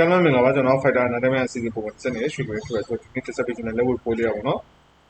ကျမ်းမမင်္ဂလာပါကျွန်တော် Fighter Entertainment အစီအစဉ်ပုံစံနဲ့ရွှေကိုရွှေဆိုဒီနေ့တက်ဆက်ပေးခြင်းနဲ့လက်ဝဲပိုးလေးရပါတော့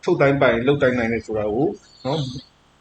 ထုတ်တိုင်းပိုင်လုတ်တိုင်းနိုင်နေဆိုတာကိုနော်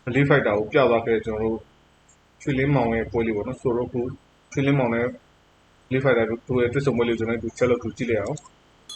မလေး Fighter ကိုပြသွားခဲ့ကျွန်တော်တို့ရွှေလင်းမောင်ရဲ့ပိုးလေးပေါ့နော်ဆိုတော့ခုရွှေလင်းမောင်နဲ့လေး Fighter တို့ရဲ့တွေ့ဆုံပွဲလေးကျွန်တော်တို့ချက်လို့ကြည့်လိုက်အောင်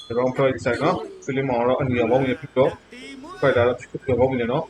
ကျွန်တော် Pro Excite နော်ရွှေလင်းမောင်ကတော့အနီရောဘောင်းနဲ့ပြီးတော့ Fighter တော့ဖြစ်ပြောဘောင်းနဲ့နော်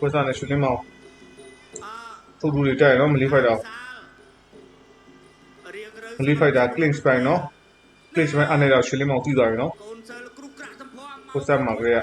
ကိုစားနေရွှေလင်းမောင် သူလူတွေတိုက်ရနော်မလီဖိုက်တာမလီဖိုက်တာ clean spine နော် clean spine အနေတော့ရှင်းလင်းမောင်ပြီးသွားပြီနော်ကိုစမ်းမှာကြရ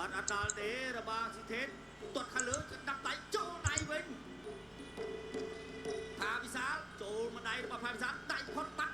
อดอัตราเดระบาสิเทนตรวจคันเลือกดักไตโจไนเวนพาพิสารโจมันไดมาพาพิสารไตพอดปัก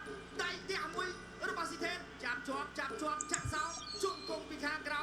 Rupasiten chạm chuột chạm chuột chạm sáu chung cùng bị khang rau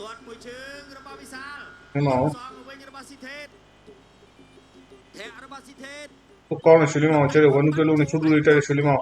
ตรวจมวยเชิงระบาวิซาลไม่เมาสองเวงระบาสิเทศแทะระบาสิเทศพวกก้อนชุลิมาเจอวันนี้ลูกในชุดลูกในชุลิมา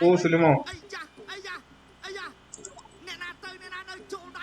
โอ้ชุลิมาไอ้ยะไอ้เนนาเ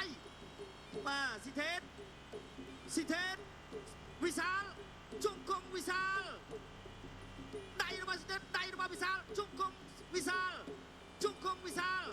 ยมาสิเทศสิเทศวิสาล ជុំគង់វិសាលដៃរបស់ស៊ីថេនដៃរបស់វិសាលជុំគង់វិសាលជុំគង់វិសាល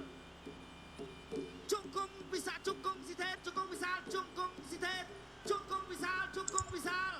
ជុំគង់វិសាលជុំគង់ស៊ីថេនជុំគង់វិសាលជុំគង់ស៊ីថេនជុំគង់វិសាលជុំគង់វិសាល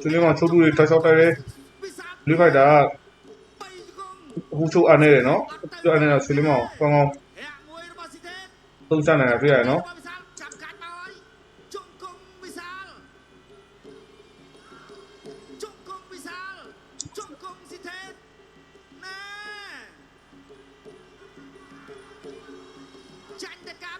ရွှေလင်းမောင်ထုတ်တူတွေတိုက်ချောက်တိုက်တယ် វិសាល လေးဖိုက်တာ បីជង្គង់ ဟိုချုပ်အနေတယ်နော်ကျအနေတော့ရွှေလင်းမောင်ကောင်းကောင်း ហាក់មួយរបស់ស៊ីថេន သုံးချနိုင်တာတွေ့ရတယ်နော်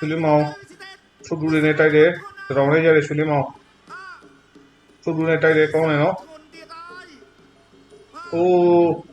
sulimo sudule ne tai de đi le jare sulimo sudule tai de con này nó ô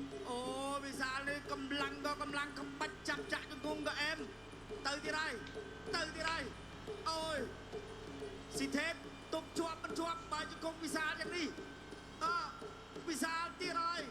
Visal tiệt rồi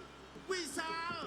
Visal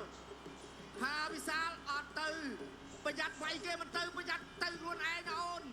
Hà Visal ở từ ប្រយ័ត្នវាយគេមិនទៅប្រយ័ត្នទៅខ្លួនឯងអូន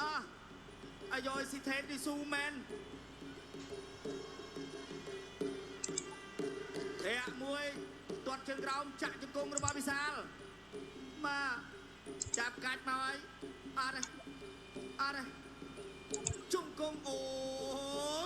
អោះអាយយស៊ីថេននេះស៊ូមែនតែមួយទាត់ជើងក្រោមចាក់ជង្គង់របស់វិសាលមកចាប់កាច់មកហើយអត់ទេអត់ទេជង្គង់អូ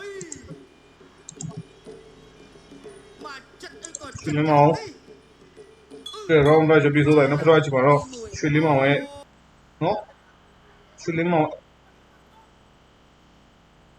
យមកចិត្តអីក៏ចិត្តមក round ra jabi so da na phra chi ma ro shuli ma wa no shuli ma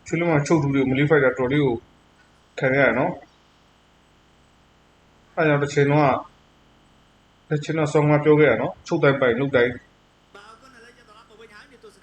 shuli ma chou thu lo malay fight da tor li ko ခံရရနော်အဲကြောင့်တစ်ချိန်တော့တစ်ချိန်တော့ဆောင်းမပြောခဲ့ရနော်ချုပ်တိုင်းပိုင်လုတ်တိုင်း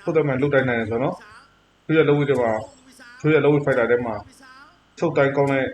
ချုပ်တိုင်းပိုင်လုတ်တိုင်းနိုင်ရဆိုတော့သူရလုံးဝတဲ့မှာသူရလုံးဝဖိုက်တာတဲ့မှာချုပ်တိုင်းကောင်းတဲ့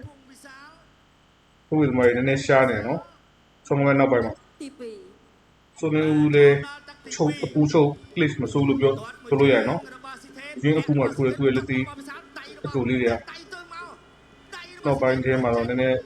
သူ့ဝိသမိုင်းနည်းနည်းရှားနေနော် ဆုံးကနောက်ပိုင်းမှာဆိုနေဦးလေချုပ်အပူချုပ် clip မဆိုးလို့ပြောဆိုလို့ရတယ်နော်ရင်းအပူမှာထိုးရသူ့ရဲ့လက်သေးအကူလေးတွေကနောက်ပိုင်းထဲမှာတော့နည်းနည်း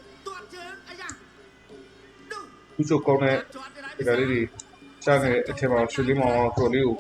ဦးချုပ်ကောင်းတဲ့ဒီကလေးတွေရှားနေတဲ့အထက်မှာရွှေလေးမောင်ကကိုလေးကို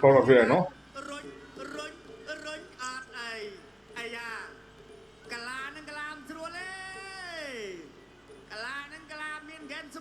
ကောင်းတော့ပြရနော်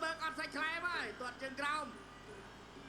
មានហ្គេមស្បើកអត់សាច់ខ្លែមហើយទាត់ជើងក្រោម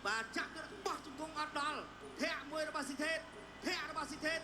បាទចាប់ទៅបោះជង្គង់អត់ដល់ធាក់មួយរបស់ស៊ីថេតធាក់របស់ស៊ីថេត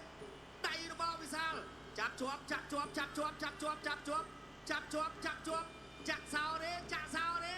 ដៃរបស់វិសាលចាប់ជាប់ចាប់ជាប់ចាប់ជាប់ចាប់ជាប់ចាប់ជាប់ចាប់ជាប់ចាប់ជាប់ចាក់សោទេចាក់សោទេ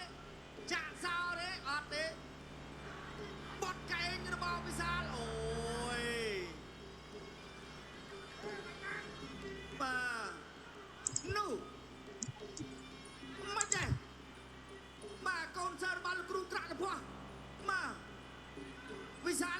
ចាក់សោទេអត់ទេបត់កែងរបស់វិសាលអូ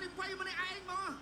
នេះវាយម្នាក់ឯងមក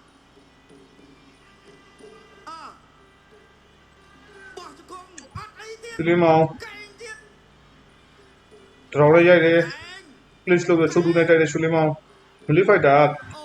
អើបោះជង្គង់ ရွှေလင်းမောင် ကင်ទៀត တရောင်လေးရိုက်တယ် ကင် clinch လုပ်ပြီးချုပ်တူနဲ့တိုက်တဲ့ရွှေလင်းမောင်မလီဖိုက်တာ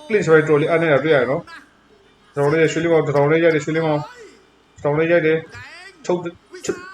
clinch ပဲတော်လေးအားနေတာတွေ့ရတယ်နော်တရောင်လေးရွှေလင်းမောင်တရောင်လေးရိုက်တယ်ရွှေလင်းမောင်တရောင်လေးရိုက်တယ် ကင် ချုပ်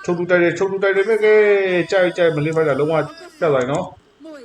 ချုပ်တူတိုက်တယ်ချုပ်တူတိုက်တယ်ပဲကဲကြိုက်ကြိုက်မလီဖိုက်တာလုံးဝပြတ်သွားပြီနော် មួយ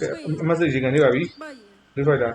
ကဲအမတ်စိတ်ရင်ကန်နေပါပြီ 3 လီဖိုက်တာ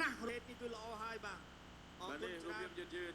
ណាស់រេតនេះគឺល្អហើយបាទអរ បាទ គុ នេះ ណ រូប ច្រើន ភាពយឺតយឺត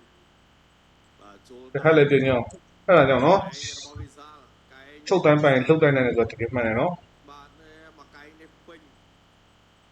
បាទចូល တစ်ခါလည်းပြင်ရအောင်အဲ့ဒါကြောင့်နော် កែរបស់វិសាលកែ ချုပ်တိုင်းပိုင်လှုပ်တိုင်းနိုင်တယ်ဆိုတော့တကယ်မှန်တယ်နော် បាទនេះមកកែនេះពេញ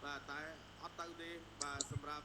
បាទតែអត់ទៅទេបាទសម្រាប់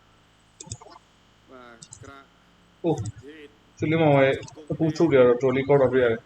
បាទក្រាក់ အိုး យឺត ရွှေလင်းမောင်ရဲ့အခုချုပ်တယ်တော့တော်လေးကောက်တော့ပြရတယ်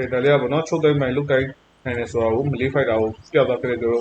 ដៃကဲဒါလေးကပေါ့နော်ချုပ်တိုင်းပိုင်လှုပ်တိုင်းနိုင်တယ်ဆိုတာကိုမလီဖိုက်တာကိုပြတ်သွားခဲ့တဲ့တို့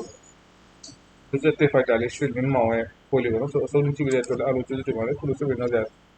ဒီစက်ဖိုက်တာလေးရွှေလင်းမောင်ရဲ့ကိုလေးပေါ့နော်ဆိုအဆုံးကြည့်ပြီးတဲ့အတွက်အားလုံးကျေးဇူးတင်ပါတယ်ခုလိုစိတ်ဝင်စားကြ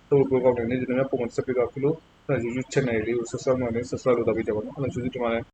တော့ကိုကောက်နေနေနေပုံမှန်စပီတော့ခုလို YouTube channel လေးကို subscribe လုပ်နေ subscribe လုပ်တော့ပြီးကြပါတော့အားလုံးကျေးဇူးတင်ပါတယ်